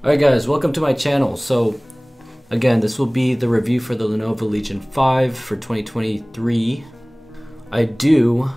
Alright guys, welcome to my channel. So again, this will be the review for the Lenovo Legion 5 for 2023. I do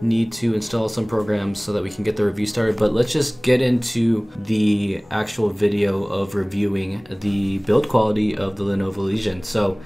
need to install some programs so that we can get the review started, but let's just get into the actual video of reviewing the build quality of the Lenovo Legion. So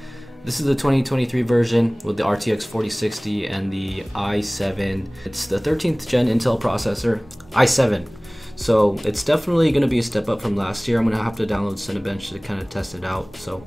this is the 2023 version with the RTX 4060 and the i7. It's the 13th gen Intel processor, i7 so it's definitely going to be a step up from last year. I'm going to have to download Cinebench to kind of test it out. So,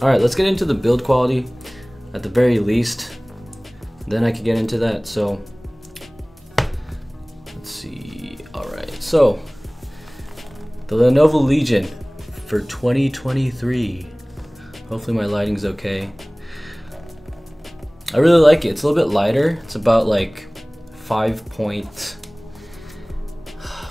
all right, let's get into the build quality at the very least. Then I can get into that. So let's see. All right, so the Lenovo Legion for 2023. Hopefully my lighting's okay. I really like it. It's a little bit lighter. It's about like 5 point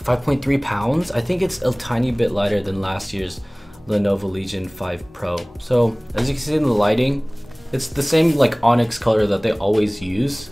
5.3 pounds. I think it's a tiny bit lighter than last year's Lenovo Legion 5 Pro. So as you can see in the lighting, it's the same like onyx color that they always use.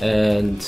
And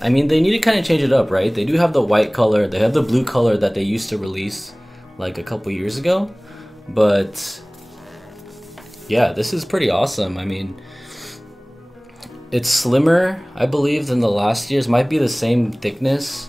I mean, they need to kind of change it up, right? They do have the white color, they have the blue color that they used to release like a couple years ago. But yeah, this is pretty awesome. I mean, it's slimmer, I believe, than the last year's. Might be the same thickness,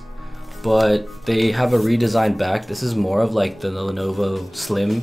but they have a redesigned back. This is more of like the Lenovo Slim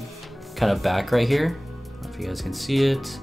kind of back right here. if you guys can see it.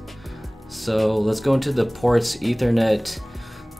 So let's go into the ports, Ethernet,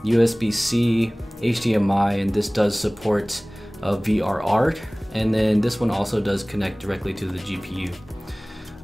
USB-C, HDMI, and this does support uh, VRR. And then this one also does connect directly to the GPU.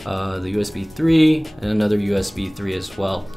Uh, the USB 3 and another USB 3 as well.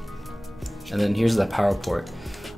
And then here's the power port.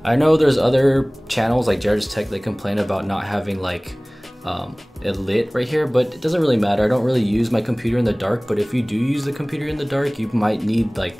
I know there's other channels like Jarrod's Tech that complain about not having like um, it lit right here, but it doesn't really matter. I don't really use my computer in the dark, but if you do use the computer in the dark, you might need like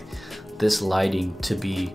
this lighting to be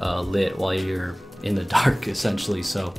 uh, lit while you're in the dark essentially. So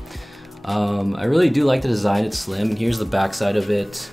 um, I really do like the design. It's slim. Here's the back side of it.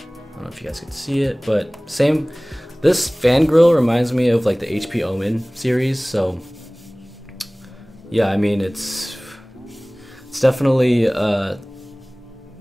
I don't know if you guys can see it, but same. This fan grill reminds me of like the HP Omen series. So yeah, I mean it's it's definitely uh,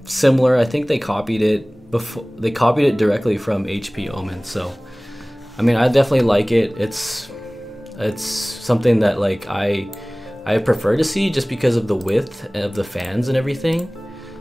similar. I think they copied it before they copied it directly from HP Omen. So I mean, I definitely like it. It's it's something that like I I prefer to see just because of the width of the fans and everything.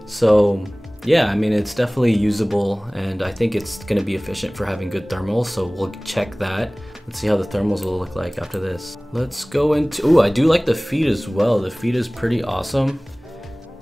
So yeah, I mean, it's definitely usable and I think it's gonna be efficient for having good thermals. So we'll check that. Let's see how the thermals will look like after this. Let's go into, oh, I do like the feet as well. The feet is pretty awesome.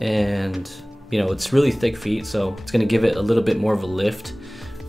And, you know, it's really thick feet, so it's gonna give it a little bit more of a lift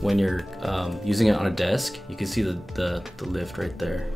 when you're um, using it on a desk. You can see the, the, the lift right there.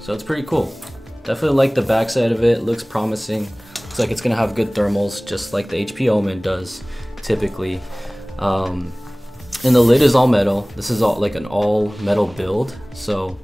So it's pretty cool. Definitely like the backside of it, looks promising. Looks like it's gonna have good thermals, just like the HP Omen does typically. Um, and the lid is all metal. This is all like an all metal build. So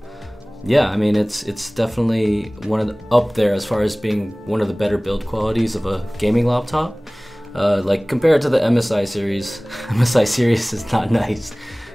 yeah, I mean it's it's definitely one of the, up there as far as being one of the better build qualities of a gaming laptop. Uh, like compared to the MSI series, MSI series is not nice.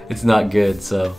It's not good. So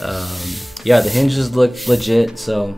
um, yeah, the hinges look legit. So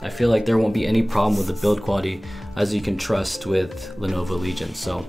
I feel like there won't be any problem with the build quality as you can trust with Lenovo Legion. So.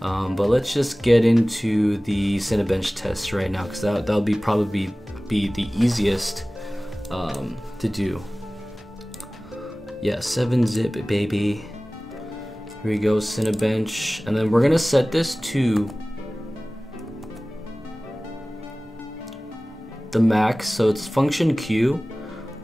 Um, but let's just get into the Cinebench test right now because that, that'll be probably be the easiest um, to do. Yeah, 7 zip baby. Here we go, Cinebench. And then we're gonna set this to the max, so it's function Q.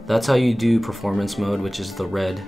That's how you do performance mode, which is the red.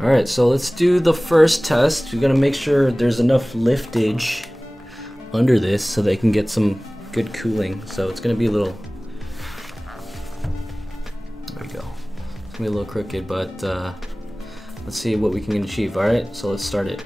All right, so let's do the first test. We're gonna make sure there's enough liftage under this so they can get some good cooling. So it's gonna be a little there we go. It's gonna be a little crooked, but uh, let's see what we can achieve. All right, so let's start it.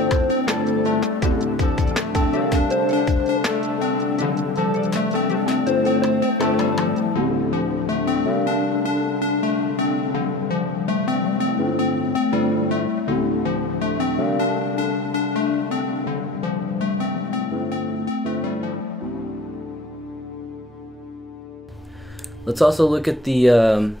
Let's also look at the um,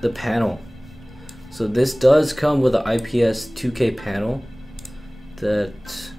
the panel. So this does come with an IPS 2K panel that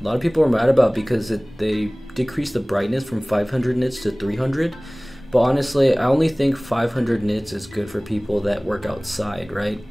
a lot of people are mad about because it, they decreased the brightness from 500 nits to 300. But honestly, I only think 500 nits is good for people that work outside, right?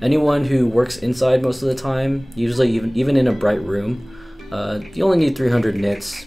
Anyone who works inside most of the time, usually even even in a bright room, uh, you only need 300 nits,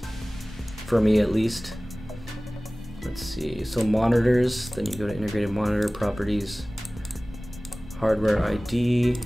for me at least. Let's see, so monitors, then you go to integrated monitor properties, hardware ID.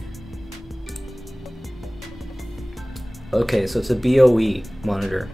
Okay, so it's a BOE monitor.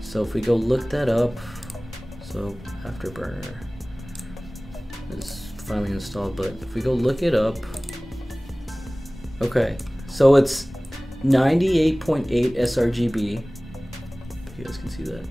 So if we go look that up, so Afterburner is finally installed, but if we go look it up, okay, so it's 98.8 sRGB. You guys can see that.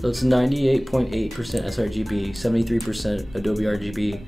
So it's 98.8% sRGB, 73% Adobe RGB,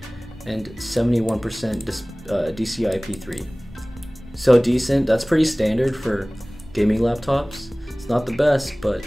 and 71% uh, DCI-P3. So decent. That's pretty standard for gaming laptops. It's not the best, but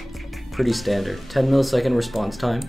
pretty standard. 10 millisecond response time.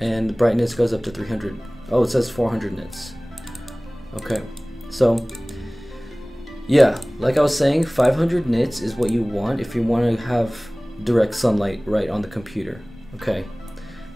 And the brightness goes up to 300. Oh, it says 400 nits. Okay, so yeah, like I was saying, 500 nits is what you want if you want to have direct sunlight right on the computer. Okay,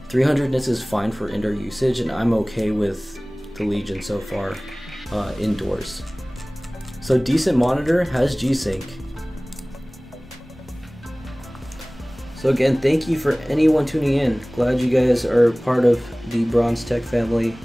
300 nits is fine for indoor usage, and I'm okay with the Legion so far uh, indoors. So decent monitor has G-Sync. So again, thank you for anyone tuning in. Glad you guys are part of the BronzTech family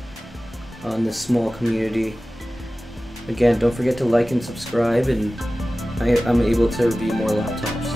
on this small community. Again, don't forget to like and subscribe, and I, I'm able to review more laptops.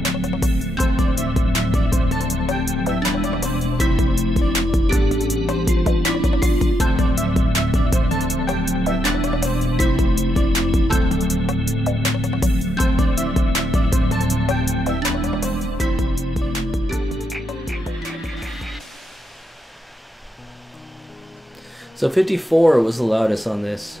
So 54 was the loudest on this.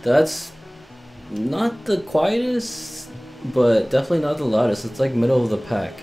That's not the quietest, but definitely not the loudest. It's like middle of the pack.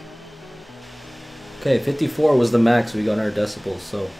Okay, 54 was the max we got in our decibels, so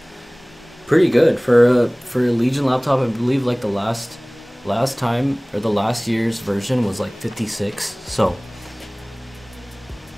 pretty good for a for a Legion laptop. I believe like the last last time or the last year's version was like 56. So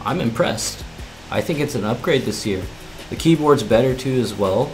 I'm impressed. I think it's an upgrade this year. The keyboard's better too as well.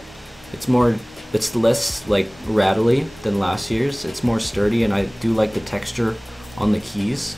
It's more it's less like rattly than last year's. It's more sturdy and I do like the texture on the keys.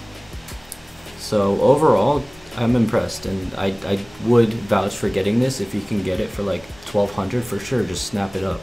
So overall, I'm impressed and I, I would vouch for getting this if you can get it for like 1200 for sure, just snap it up.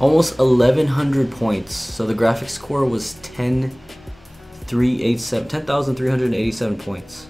Almost 1100 points. So the graphics score was 10,387 10,387 points.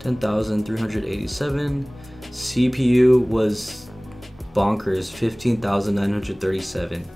10,387. CPU was bonkers 15,937.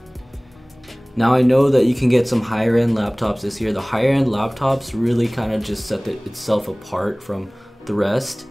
Now I know that you can get some higher end laptops this year. The higher end laptops really kind of just set the, itself apart from the rest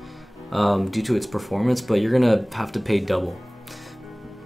um, due to its performance, but you're gonna have to pay double.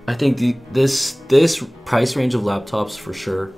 I think the, this this price range of laptops for sure,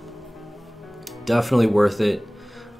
definitely worth it.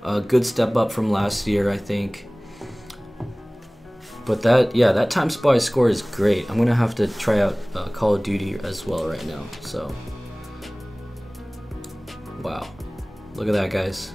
A good step up from last year, I think. But that, yeah, that time spy score is great. I'm gonna have to try out uh, Call of Duty as well right now. So, wow, look at that, guys.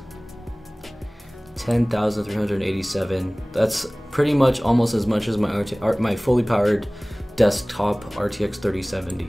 10,387. That's pretty much almost as much as my RT, my fully powered desktop RTX 3070.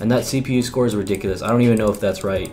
And that CPU score is ridiculous. I don't even know if that's right.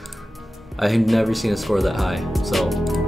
I've never seen a score that high. So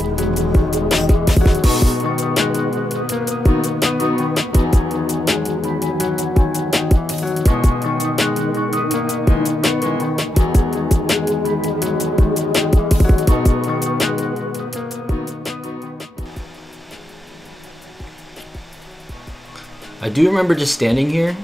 do remember just standing here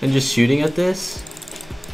and just shooting at this.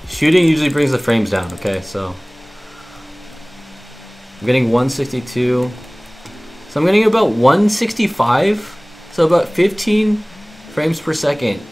Shooting usually brings the frames down, okay, so. I'm getting 162. So I'm getting about 165. So about 15 frames per second.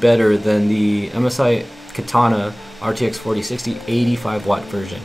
better than the MSI Katana RTX 4060 85 watt version.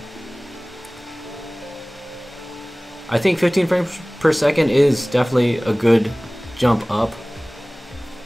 I think 15 frames per second is definitely a good jump up.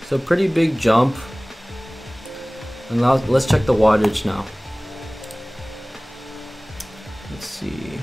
So pretty big jump. And now let's check the wattage now. Let's see.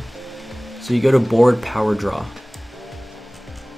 So you go to board power draw.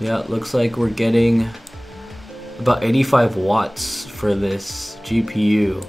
Yeah, it looks like we're getting about 85 watts for this GPU.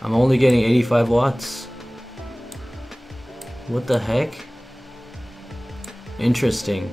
I'm only getting 85 watts. What the heck? Interesting.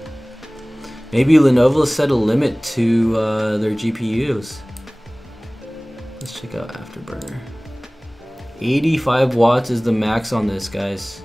Maybe Lenovo set a limit to uh, their GPUs. Let's check out Afterburner. 85 watts is the max on this, guys.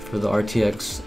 For the RTX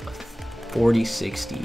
4060.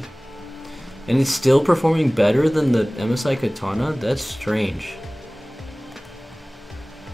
And it's still performing better than the MSI Katana? That's strange.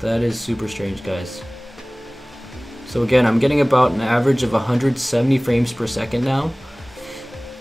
That is super strange, guys. So again, I'm getting about an average of 170 frames per second now.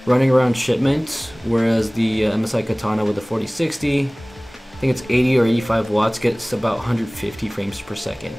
Running around shipment, whereas the uh, MSI Katana with the 4060, I think it's 80 or 85 watts, gets about 150 frames per second.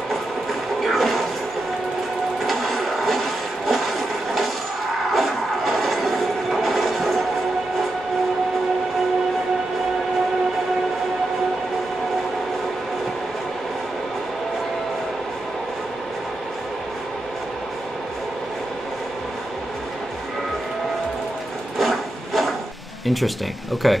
Interesting. Okay.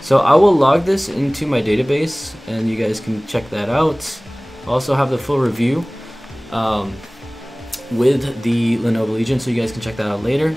So I will log this into my database and you guys can check that out. Also have the full review um, with the Lenovo Legion so you guys can check that out later.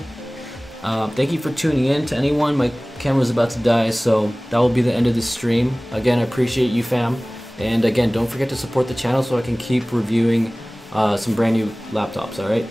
Uh, thank you for tuning in to anyone. My camera's about to die so that will be the end of this stream. Again, I appreciate you fam. And again, don't forget to support the channel so I can keep reviewing uh, some brand new laptops, alright?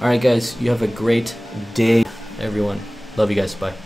Alright guys, you have a great day everyone. Love you guys. Bye.